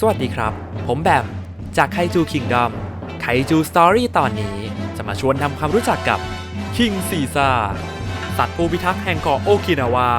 สวัสดีครับ ผมแบม จากไคจูคิงดอมไคจูสตอรี่ตอนนี้ จะมาชวนทำความรู้จักกับคิงซีซาสัตว์ผู้พิทักษ์แห่งเกาะโอกินาวา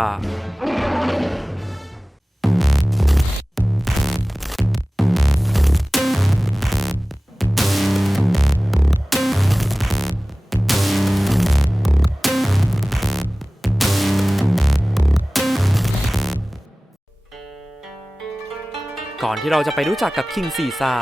ก่อนที่เราจะไปรู้จักกับคิงซีซา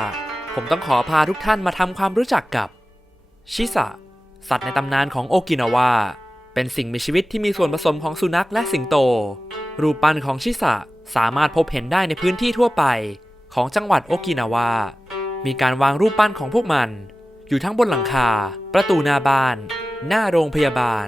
ผมต้องขอพาทุกท่านมาทำความรู้จักกับชิสะสัตว์ในตำนานของโอกินาวาเป็นสิ่งมีชีวิตที่มีส่วนผสมของสุนัขและสิงโต รูปปั้นของชิสะสามารถพบเห็นได้ในพื้นที่ทั่วไป ของจังหวัดโอกินาวา มีการวางรูปปั้นของพวกมัน อยู่ทั้งบนหลังคา ประตูหน้าบ้าน หน้าโรงพยาบาล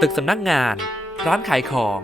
ตึกสำนักงาน ร้านขายของ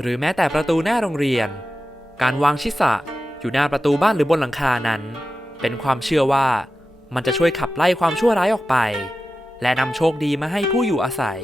หรือแม้แต่ประตูหน้าโรงเรียน การวางชิสะ อยู่หน้าประตูบ้านหรือบนหลังคานั้น เป็นความเชื่อว่ามันจะช่วยขับไล่ความชั่วร้ายออกไป และนำโชคดีมาให้ผู้อยู่อาศัย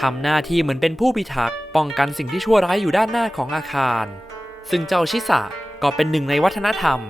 ทำหน้าที่เหมือนเป็นผู้พิทักษ์ป้องกันสิ่งที่ชั่วร้ายอยู่ด้านหน้าของอาคาร ซึ่งเจ้าชิสะก็เป็นหนึ่งในวัฒนธรรม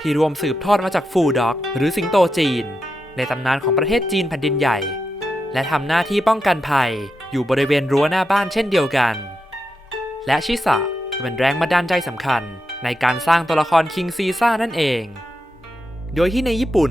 ที่รวมสืบทอดมาจากฟูด็อก หรือสิงโตจีน ในตำนานของประเทศจีนแผ่นดินใหญ่ และทำหน้าที่ป้องกันภัยอยู่บริเวณรั้วหน้าบ้านเช่นเดียวกัน และชิสะเป็นแรงบันดาลใจสำคัญ ในการสร้างตัวละครคิงซีซ่านั่นเอง โดยที่ในญี่ปุ่น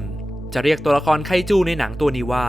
จะเรียกตัวละครไคจูในหนังตัวนี้ว่า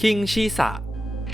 คิงชีซะ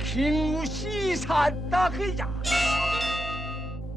คิงชีซะตาคิยะ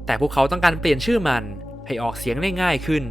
แต่พวกเขาต้องการเปลี่ยนชื่อมันให้ออกเสียงได้ง่ายขึ้น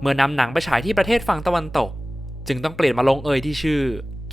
เมื่อนำหนังไปฉายที่ประเทศฝั่งตะวันตก จึงต้องเปลี่ยนมาลงเอยที่ชื่อ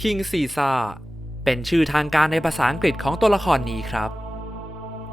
คิงซีซาเป็นชื่อทางการในภาษาอังกฤษของตัวละครนี้ครับ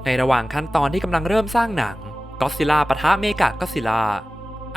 ในระหว่างขั้นตอนที่กำลังเริ่มสร้างหนังก็ซิล่าปะทะเมกะก็ซิล่า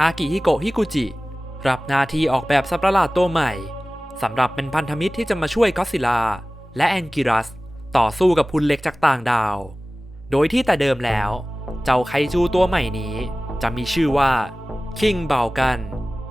อากิฮิโกะฮิกุจิ รับหน้าที่ออกแบบสัตว์ประหลาดตัวใหม่สำหรับเป็นพันธมิตรที่จะมาช่วยก็ซิลา และแองกิรัส ต่อสู้กับพุนเล็กจากต่างดาว โดยที่แต่เดิมแล้ว เจ้าไคจูตัวใหม่นี้ จะมีชื่อว่าคิงเบากัน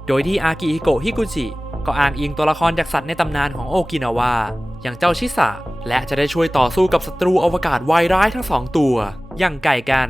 โดยที่อากิฮิโกะฮิกุจิก็อ้างอิงตัวละครจากสัตว์ในตำนานของโอกินาวาอย่างเจ้าชิสะและจะได้ช่วยต่อสู้กับศัตรูอวกาศวายร้ายทั้งสองตัว อย่างไก่กัน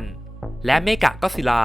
และเมกะก็ซิลา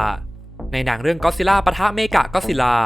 ในหนังเรื่องก็ซิล่าปะทะเมกะก็ซิล่า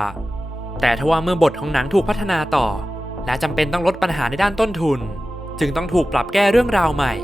แต่ทว่าเมื่อบทของหนังถูกพัฒนาต่อ และจำเป็นต้องลดปัญหาในด้านต้นทุน จึงต้องถูกปรับแก้เรื่องราวใหม่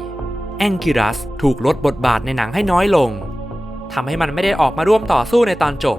แองกิรัสถูกลดบทบาทในหนังให้น้อยลงทำให้มันไม่ได้ออกมาร่วมต่อสู้ในตอนจบ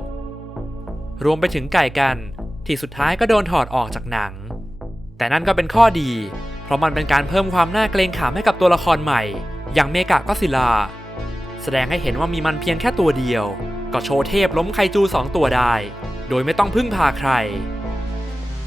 รวมไปถึงไก่กันที่สุดท้ายก็โดนถอดออกจากหนัง แต่นั่นก็เป็นข้อดี เพราะมันเป็นการเพิ่มความน่าเกรงขามให้กับตัวละครใหม่ อย่างเมกะก็ซิลา แสดงให้เห็นว่ามีมันเพียงแค่ตัวเดียว ก็โชว์เทพล้มไคจูสองตัวได้ โดยไม่ต้องพึ่งพาใคร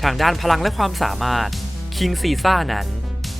ทางด้านพลังและความสามารถคิงซีซ่านั้น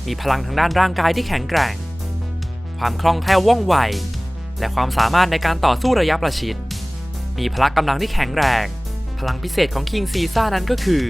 มีพลังทางด้านร่างกายที่แข็งแกร่ง ความคล่องแคล่วว่องไว และความสามารถในการต่อสู้ระยะประชิด มีพละกำลังที่แข็งแรง พลังพิเศษของคิงซีซ่านั้นก็คือ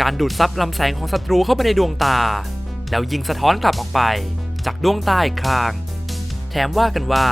การดูดซับลำแสงของศัตรูเข้าไปในดวงตา แล้วยิงสะท้อนกลับออกไป จากดวงตาอีกครั้งแถมว่ากันว่า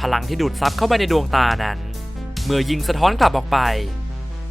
พลังที่ดูดซับเข้าไปในดวงตานั้น เมื่อยิงสะท้อนกลับออกไป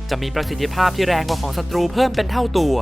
จะมีประสิทธิภาพที่แรงกว่าของศัตรูเพิ่มเป็นเท่าตัว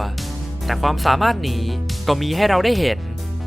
แต่ความสามารถนี้ก็มีให้เราได้เห็น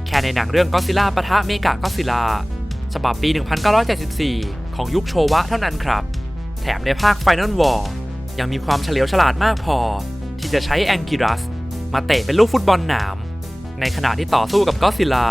แค่ในหนังเรื่องก็ซิล่าปะทะเมกะก็ซิล่าฉบับปี 1974 ของยุคโชวะเท่านั้นครับ แถมในภาค Final War ยังมีความเฉลียวฉลาดมากพอ ที่จะใช้แองกิรัส มาเตะเป็นลูกฟุตบอลหนาม ในขณะที่ต่อสู้กับก็ซิล่า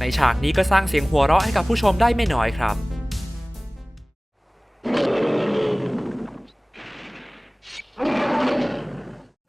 ในฉากนี้ก็สร้างเสียงหัวเราะให้กับผู้ชมได้ไม่น้อยครับ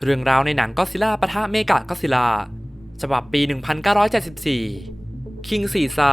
เรื่องราวในหนังก็ซิล่าปะทะเมกะก็ซิล่าฉบับปี 1974 คิงซีซา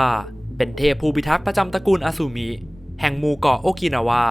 เป็นเทพผู้พิทักษ์ประจำตระกูลอาซูมิ แห่งหมู่เกาะโอกินาวา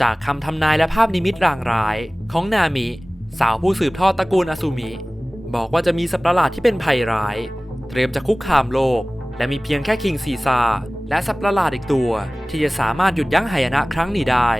จากคำทำนายและภาพนิมิตรางร้ายของนามิ สาวผู้สืบทอดตระกูลอาซูมิ บอกว่าจะมีสัตว์ประหลาดที่เป็นภัยร้าย เตรียมจะคุกคามโลก และมีเพียงแค่คิงซีซาและสัตว์ประหลาดอีกตัว ที่จะสามารถหยุดยั้งหายนะครั้งนี้ได้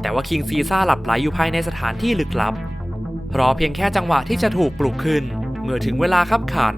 แต่ว่าคิงซีซ่าหลับไหลอยู่ภายในสถานที่ลึกลับ รอเพียงแค่จังหวะที่จะถูกปลุกขึ้น เมื่อถึงเวลาคับขัน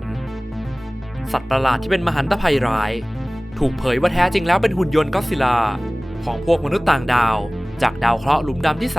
สัตว์ประหลาดที่เป็นมหันตภัยร้าย ถูกเผยว่าแท้จริงแล้วเป็นหุ่นยนต์ก็อดซิลลา ของพวกมนุษย์ต่างดาว จากดาวเคราะห์หลุมดำที่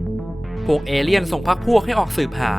3 พวกเอเลี่ยนส่งพักพวกให้ออกสืบหา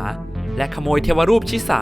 และขโมยเทวรูปชิสะ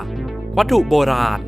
วัตถุโบราณ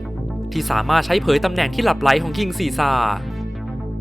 ที่สามารถใช้เผยตำแหน่งที่หลับไหลของคิงซีซา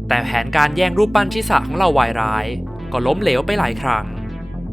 แต่แผนการแย่งรูปปั้นชิสะของเราวายร้าย ก็ล้มเหลวไปหลายครั้ง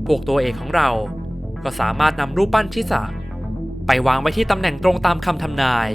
พวกตัวเอกของเรา ก็สามารถนำรูปปั้นชิสะไปวางไว้ที่ตำแหน่งตรงตามคำทำนาย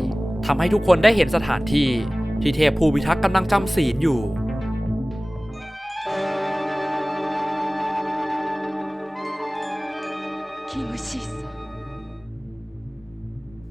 ทำให้ทุกคนได้เห็นสถานที่ ที่เทพภูพิทักษ์กำลังจำศีลอยู่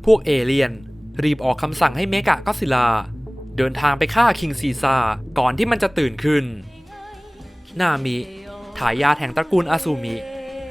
พวกเอเลียน รีบออกคำสั่งให้เมกะก็สิลา เดินทางไปฆ่าคิงซีซาก่อนที่มันจะตื่นขึ้น นามิ ทายาแห่งตระกูลอาซูมิ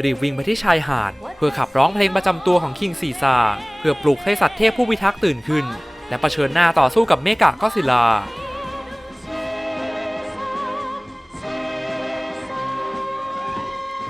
รีบวิ่งไปที่ชายหาด เพื่อขับร้องเพลงประจำตัวของคิงซีซาเพื่อปลุกให้สัตว์เทพผู้พิทักษ์ตื่นขึ้น และะเผชิญหน้าต่อสู้กับเมกะก็อดซิลลา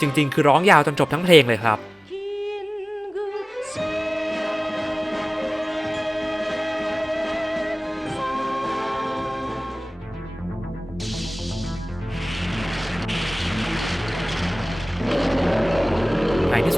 จริงๆ คือร้องยาวจนจบทั้งเพลงเลยครับ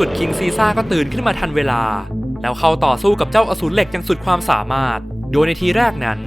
สุดคิงซีซ่าก็ตื่นขึ้นมาทันเวลา แล้วเข้าต่อสู้กับเจ้าอสูรเหล็กอย่างสุดความสามารถ โดยในทีแรกนั้น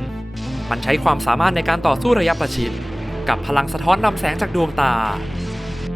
มันใช้ความสามารถในการต่อสู้ระยะประชิด กับพลังสะท้อนลำแสงจากดวงตา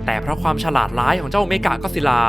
แต่เพราะความฉลาดร้ายของเจ้าเมกะก็สิลลา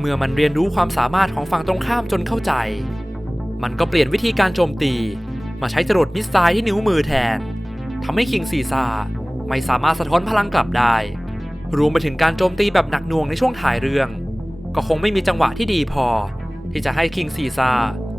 เมื่อมันเรียนรู้ความสามารถของฝั่งตรงข้ามจนเข้าใจ มันก็เปลี่ยนวิธีการโจมตี มาใช้จรวดมิสไซล์ที่นิ้วมือแทนทำให้คิงซีซ่าไม่สามารถสะท้อนพลังกลับได้ รวมไปถึงการโจมตีแบบหนักหน่วงในช่วงถ่ายเรื่อง ก็คงไม่มีจังหวะที่ดีพอ ที่จะให้คิงซีซ่า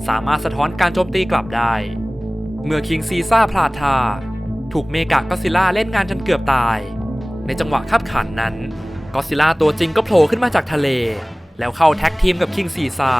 สามารถสะท้อนการโจมตีกลับได้ เมื่อคิงซีซ่าพลาดท่าถูกเมกะก็ซิล่าเล่นงานจนเกือบตาย ในจังหวะคับขันนั้นก็ซิล่าตัวจริงก็โผล่ขึ้นมาจากทะเล แล้วเข้าแท็กทีมกับคิงซีซ่า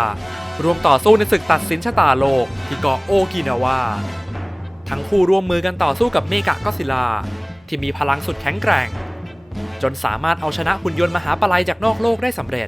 รวมต่อสู้ในศึกตัดสินชะตาโลกที่เกาะโอกินาวาทั้งคู่ร่วมมือกันต่อสู้กับเมกะก็ซิล่าที่มีพลังสุดแข็งแกร่ง จนสามารถเอาชนะหุ่นยนต์มหาปลัยจากนอกโลกได้สำเร็จ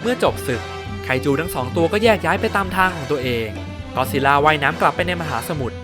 เมื่อจบศึก ไคจูทั้งสองตัวก็แยกย้ายไปตามทางของตัวเองกอซิลาว่ายน้ำกลับไปในมหาสมุทร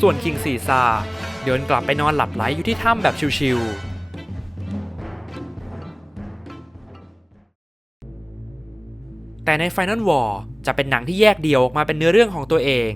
ส่วนคิงซีซาเดินกลับไปนอนหลับไหลอยู่ที่ถ้ำแบบชิวๆแต่ใน Final War จะเป็นหนังที่แยกเดี่ยวออกมาเป็นเนื้อเรื่องของตัวเอง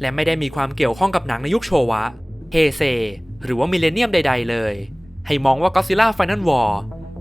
และไม่ได้มีความเกี่ยวข้องกับหนังในยุคโชวะ เฮเซ หรือว่ามิเลเนียมใด ๆ เลย ให้มองว่า Godzilla Final War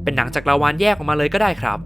เป็นหนังจักรวาลแยกออกมาเลยก็ได้ครับ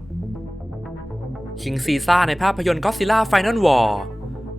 คิงซีซ่าในภาพยนตร์ Godzilla Final War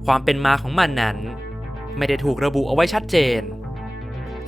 ความเป็นมาของมันนั้น ไม่ได้ถูกระบุเอาไว้ชัดเจน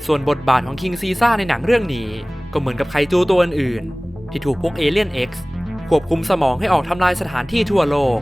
ส่วนบทบาทของคิงซีซ่าในหนังเรื่องนี้ ก็เหมือนกับไคจูตัวอื่นๆ ที่ถูกพวกเอเลียน X ควบคุมสมองให้ออกทำลายสถานที่ทั่วโลก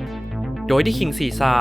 โดยที่คิงซีซ่า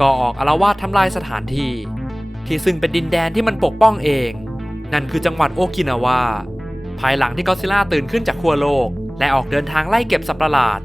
ก็ออกอาละวาดทำลายสถานที่ ที่ซึ่งเป็นดินแดนที่มันปกป้องเอง นั่นคือจังหวัดโอกินาวาภายหลังที่ก็อดซิล่าตื่นขึ้นจากขั้วโลก และออกเดินทางไล่เก็บสัตว์ประหลาด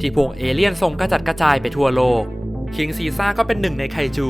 ที่พวกเอเลี่ยนส่งกระจัดกระจายไปทั่วโลก คิงซีซ่าก็เป็นหนึ่งในไคจู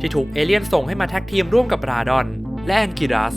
ที่ถูกเอเลี่ยนส่งให้มาแท็กทีมร่วมกับราดอน และแอนกิรัส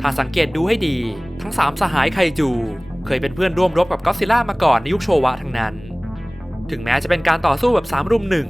ถ้าสังเกตดูให้ดี ทั้ง3สหายไคจู เคยเป็นเพื่อนร่วมรบกับก็อซิล่ามาก่อนในยุคโชวะทั้งนั้น ถึงแม้จะเป็นการต่อสู้แบบ3รุมหนึ่ง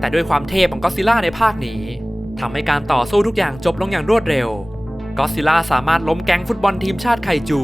แต่ด้วยความเทพของก็อซิล่าในภาคนี้ทำให้การต่อสู้ทุกอย่างจบลงอย่างรวดเร็วก็อซิล่าสามารถล้มแก๊งฟุตบอลทีมชาติไคจู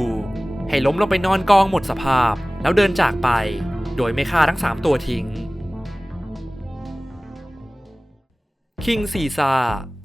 ให้ล้มลงไปนอนกองหมดสภาพ แล้วเดินจากไป โดยไม่ฆ่าทั้ง 3 ตัวทิ้ง คิงซีซา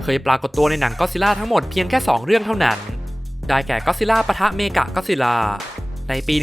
เคยปรากฏตัวในหนังก็ซิล่าทั้งหมดเพียงแค่ 2 เรื่องเท่านั้น ได้แก่ก็ซิล่าปะทะเมกะก็ซิล่าในปี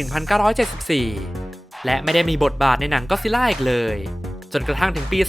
1974 และไม่ได้มีบทบาทในหนังก็ซิล่าอีกเลย จนกระทั่งถึงปี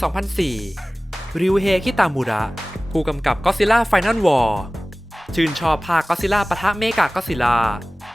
2004 ริวเฮคิตามุระ ผู้กำกับก็ซิล่าไฟนอลวอร์ชื่นชอบภาคก็ซิล่าปะทะเมกะก็ซิล่า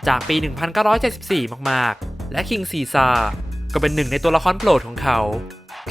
จากปี 1974 มากๆ และคิงซีซาก็เป็นหนึ่งในตัวละครโปรดของเขา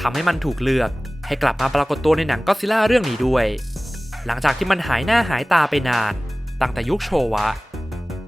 ทำให้มันถูกเลือกให้กลับมาปรากฏตัวในหนังก็ซิล่าเรื่องนี้ด้วย หลังจากที่มันหายหน้าหายตาไปนาน ตั้งแต่ยุคโชวะ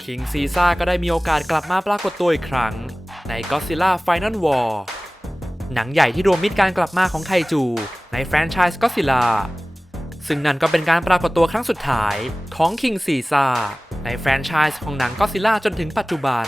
คิงซีซ่าก็ได้มีโอกาสกลับมาปรากฏตัวอีกครั้ง ใน Godzilla Final War หนังใหญ่ที่รวมมิตรการกลับมาของไคจู ในแฟรนไชส์ Godzilla ซึ่งนั่นก็เป็นการปรากฏตัวครั้งสุดท้ายของ King c a s a r ในแฟรนไชส์ของหนัง Godzilla จนถึงปัจจุบัน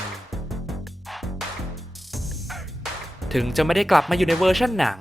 ถึงจะไม่ได้กลับมาอยู่ในเวอร์ชันหนัง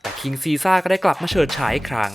แต่ King c a s a r ก็ได้กลับมาเฉิดฉายอีกครั้ง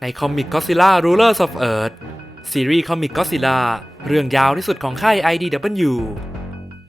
ในคอมิก Godzilla Rulers of Earth ซีรีส์คอมิก Godzilla เรื่องยาวที่สุดของค่าย IDW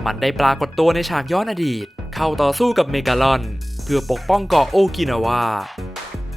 มันได้ปรากฏตัวในฉากย้อนอดีต เข้าต่อสู้กับเมกาลอน เพื่อปกป้องเกาะโอกินาวา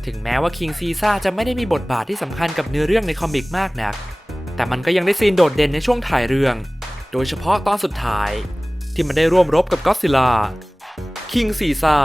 ถึงแม้ว่าคิงซีซ่าจะไม่ได้มีบทบาทที่สำคัญกับเนื้อเรื่องในคอมิกมากนัก แต่มันก็ยังได้ซีนโดดเด่นในช่วงถ่ายเรื่อง โดยเฉพาะตอนสุดท้าย ที่มันได้ร่วมรบกับก็อดซิลาคิงซีซ่า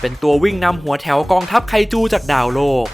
เป็นตัววิ่งนำหัวแถวกองทัพไคจูจากดาวโลก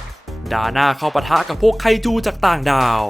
ดาหน้าเข้าปะทะกับพวกไคจูจากต่างดาว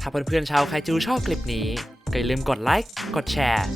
ถ้าเพื่อนๆชาวไคจูชอบคลิปนี้ก็อย่าลืมกดไลค์ กดแชร์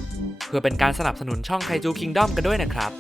เพื่อเป็นการสนับสนุนช่องไคจูคิงด้อมกันด้วยนะครับ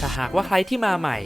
ถ้าหากว่าใครที่มาใหม่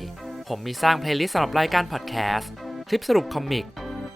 ผมมีสร้างเพลย์ลิสต์สำหรับรายการพอดแคสต์คลิปสรุปคอมิก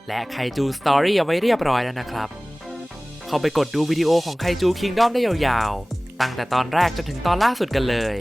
และไคจูสตอรี่เอาไว้เรียบร้อยแล้วนะครับ เข้าไปกดดูวิดีโอของไคจูคิงดอมได้ยาวๆ ตั้งแต่ตอนแรกจนถึงตอนล่าสุดกันเลย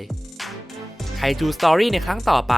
ไคจูสตอรี่ในครั้งต่อไป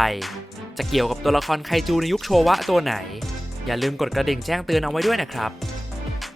จะเกี่ยวกับตัวละครไคจูในยุคโชวะตัวไหน อย่าลืมกดกระดิ่งแจ้งเตือนเอาไว้ด้วยนะครับ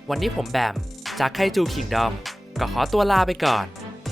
วันนี้ผมแบมจากไคจูคิงดอมก็ขอตัวลาไปก่อน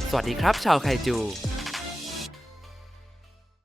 สวัสดีครับชาวไคจู